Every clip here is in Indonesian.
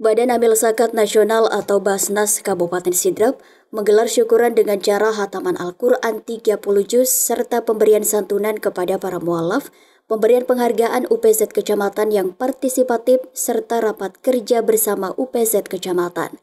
Badan Amil Zakat Nasional atau Basnas Kabupaten Sidrap menggelar syukuran dengan cara hataman Al-Quran 30 juz serta pemberian santunan kepada para mualaf, pemberian penghargaan UPZ Kecamatan yang partisipatif serta rapat kerja bersama UPZ Kecamatan.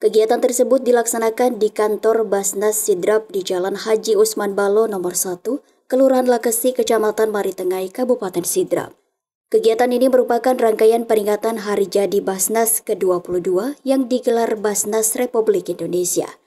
Kegiatan tersebut dilaksanakan di kantor Basnas Sidrap di Jalan Haji Usman Balo nomor 1, Kelurahan Lakesi, Kecamatan Maritengai, Kabupaten Sidrap. Kegiatan ini merupakan rangkaian peringatan Hari Jadi Basnas ke-22 yang digelar Basnas Republik Indonesia.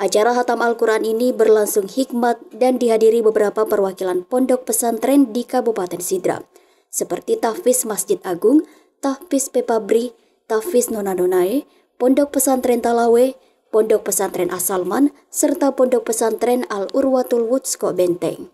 Acara Hatam Al-Quran ini berlangsung hikmat dan dihadiri beberapa perwakilan pondok pesantren di Kabupaten Sidrap, seperti Tahfiz Masjid Agung, Tahfiz Pepabri, Tahfiz Nona Nonae, Pondok Pesantren Talawe, Pondok Pesantren Asalman, serta Pondok Pesantren Al-Urwatul Wudsko Benteng.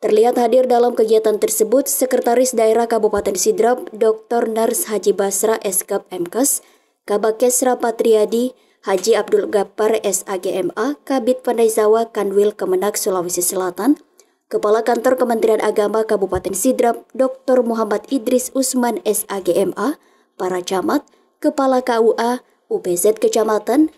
Terlihat hadir dalam kegiatan tersebut Sekretaris Daerah Kabupaten Sidrap Dr. Nars Haji Basra Eskap MKes, Kabakesra Patriadi, Haji Abdul Gappar SAGMA, Kabit Pandaizawa Kanwil Kemenak Sulawesi Selatan, Kepala Kantor Kementerian Agama Kabupaten Sidrap Dr. Muhammad Idris Usman SAGMA, para camat, Kepala KUA, UPZ Kecamatan,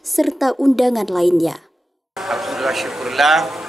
serta undangan lainnya. Alhamdulillah syukurlah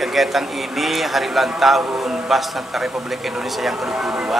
kegiatan ini hari ulang tahun Basnas Republik Indonesia yang ke-22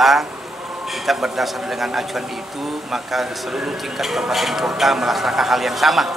kita berdasar dengan acuan itu maka seluruh tingkat kabupaten kota melaksanakan hal yang sama.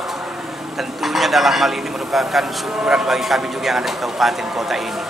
Tentunya dalam hal ini merupakan syukuran bagi kami juga yang ada di kabupaten kota ini.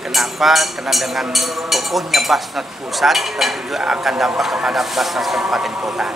Kenapa? karena dengan tokohnya Basnas pusat tentu juga akan dampak kepada Basnas kabupaten kota.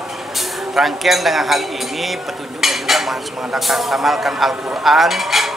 Rangkaian dengan hal ini petunjuknya mengadakan tamalkan Al-Quran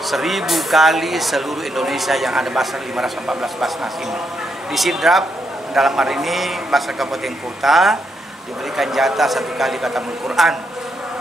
seribu kali seluruh Indonesia yang ada Basnas 514 Basnas ini. Di Sidrap dalam hari ini Basnas Kabupaten Kota diberikan jatah satu kali kata Al-Quran.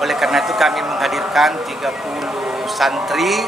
Oleh karena itu kami menghadirkan 30 santri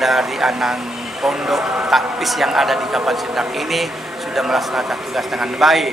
dari Anang Pondok Takpis yang ada di Kabupaten Sidrap ini sudah melaksanakan tugas dengan baik.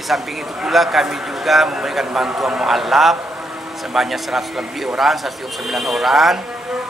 Di samping itu pula kami juga memberikan bantuan mu'alaf sebanyak 100 lebih orang, 129 orang.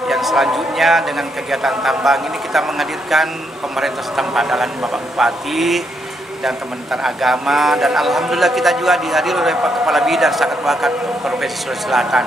Yang selanjutnya dengan kegiatan tambang ini kita menghadirkan pemerintah setempat dalam Bapak Bupati dan teman-teman agama dan alhamdulillah kita juga dihadiri oleh Pak Kepala Bidang Sangat Bakat Provinsi Sulawesi Selatan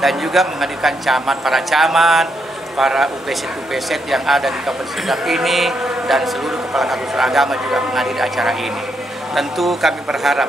dan juga menghadirkan camat para camat, para UPZ-UPZ yang ada di Kabupaten Sidrap ini dan seluruh kepala kantor agama juga menghadiri acara ini. Tentu kami berharap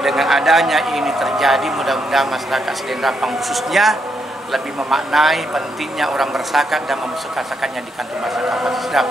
dengan adanya ini terjadi mudah-mudahan masyarakat Selen Rapang khususnya lebih memaknai pentingnya orang bersakat dan memasukkan zakatnya di kantor masyarakat Basnap.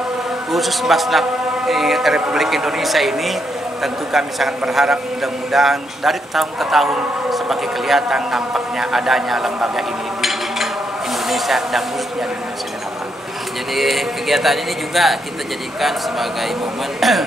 Khusus Basnap eh, Republik Indonesia ini tentu kami sangat berharap mudah-mudahan dari tahun ke tahun semakin kelihatan nampaknya adanya lembaga ini di Indonesia dan khususnya di Indonesia dan Rapang. Jadi kegiatan ini juga kita jadikan sebagai momen eh,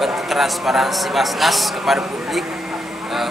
bentuk transparansi Basnas kepada publik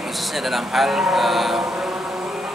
khususnya dalam hal uh,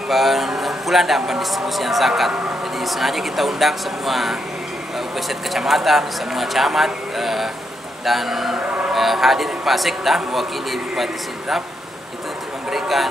pengumpulan dan pendistribusian zakat. Jadi sengaja kita undang semua eh, UPZ kecamatan, semua camat uh, dan hadir Pak Sekda mewakili Bupati Sidrap itu untuk memberikan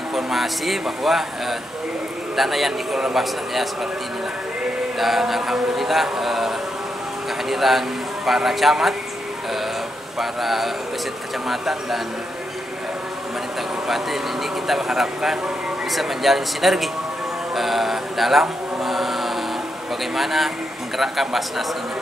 informasi bahwa dana yang dikelola Basnas ya seperti inilah. Dan alhamdulillah kehadiran para camat para UPZ kecamatan dan pemerintah kabupaten ini kita harapkan bisa menjalin sinergi uh, dalam uh, bagaimana menggerakkan Basnas ini.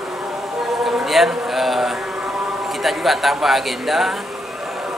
Kemudian uh, kita juga tambah agenda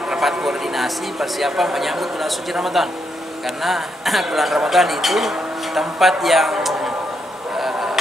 rapat koordinasi persiapan menyambut bulan suci Ramadan karena bulan Ramadan itu tempat yang uh,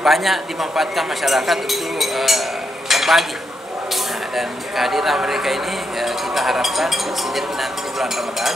banyak dimanfaatkan masyarakat untuk uh, berbagi dan kehadiran mereka ini ya, kita harapkan sinergi nanti bulan Ramadan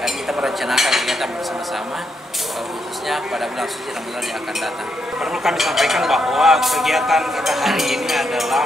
dan kita merencanakan kegiatan bersama-sama eh, khususnya pada bulan suci Ramadan yang akan datang. Perlu kami sampaikan bahwa kegiatan kita hari ini adalah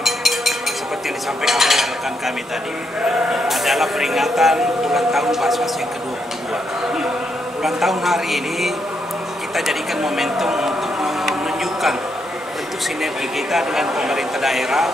seperti yang disampaikan oleh rekan kami tadi adalah peringatan ulang tahun Basmas yang ke-22. Ulang tahun hari ini kita jadikan momentum untuk menunjukkan bentuk sinergi kita dengan pemerintah daerah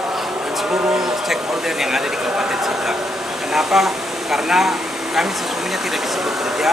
seluruh stakeholder yang ada di Kabupaten Sidrap. Kenapa? Karena kami sesungguhnya tidak bisa bekerja,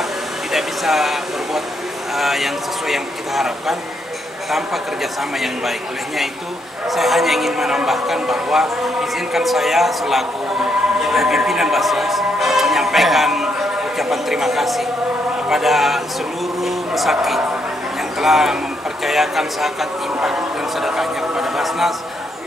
tidak bisa berbuat uh, yang sesuai yang kita harapkan tanpa kerjasama yang baik. Olehnya itu, saya hanya ingin menambahkan bahwa izinkan saya selaku pimpinan Basras menyampaikan ucapan terima kasih kepada seluruh pesakit yang telah mempercayakan zakat, infak dan sedekahnya kepada Basnas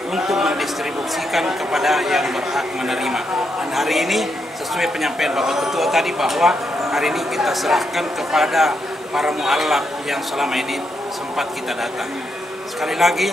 untuk mendistribusikan kepada yang berhak menerima. Dan hari ini sesuai penyampaian Bapak Ketua tadi bahwa hari ini kita serahkan kepada para mualaf yang selama ini sempat kita datang. Sekali lagi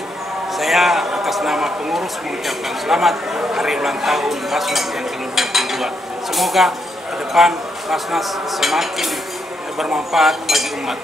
saya atas nama pengurus mengucapkan selamat hari ulang tahun Basnas yang ke-22. Semoga ke depan Basnas semakin bermanfaat bagi umat.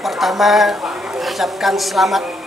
Pertama, ucapkan selamat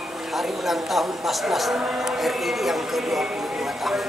ulang tahun Basnas RI yang ke-22 tahun.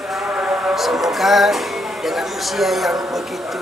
Semoga dengan usia yang begitu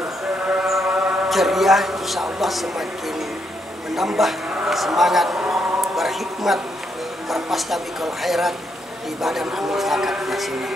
ceria, insya Allah semakin menambah semangat, berhikmat, berpastabikul khairat di Badan Amil Zakat Nasional.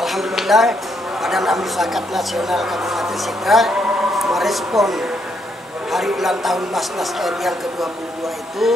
Alhamdulillah, Badan Amil Zakat Nasional Kabupaten Sidra merespon hari ulang tahun Basnas RI yang ke-22 itu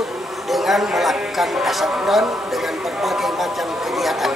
dengan melakukan tasakuran dengan berbagai macam kegiatan.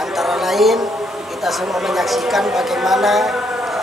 Antara lain, kita semua menyaksikan bagaimana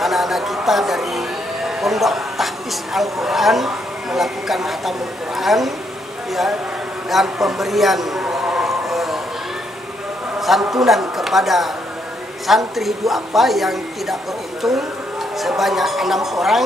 anak-anak kita dari Pondok Tahfiz Al-Quran melakukan hatamul Quran ya, dan pemberian eh, santunan kepada santri apa yang tidak beruntung sebanyak enam orang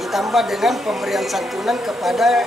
ditambah dengan pemberian santunan kepada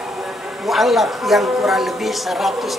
mu'alaf yang kurang lebih 120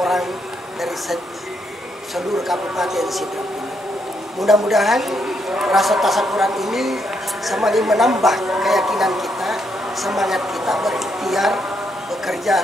orang dari seluruh kabupaten Sidrap ini. Mudah-mudahan rasa tasakuran ini semakin menambah keyakinan kita, semangat kita berikhtiar, bekerja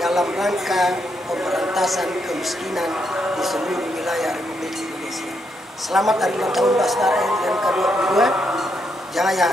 dalam rangka pemberantasan kemiskinan di seluruh wilayah Republik Indonesia. Selamat hari ulang tahun Basnar yang ke-22, jaya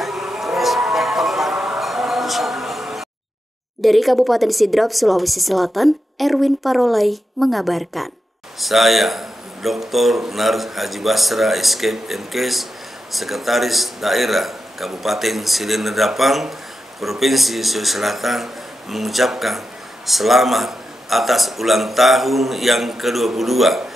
Dari Kabupaten Sidrap, Sulawesi Selatan, Erwin Parolai mengabarkan. Saya, Dr. Nar Haji Basra Escape MKes, Sekretaris Daerah Kabupaten Silinedapang, Provinsi Sulawesi Selatan, mengucapkan selamat atas ulang tahun yang ke-22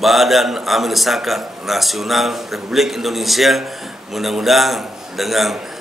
Badan Amil Zakat Nasional Republik Indonesia. Mudah-mudahan dengan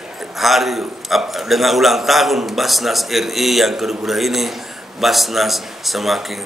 hari dengan ulang tahun Basnas RI yang kedua ini Basnas semakin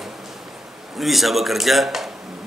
bisa bekerja,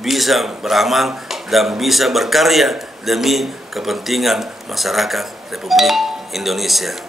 bisa beramal dan bisa berkarya demi kepentingan masyarakat Republik Indonesia.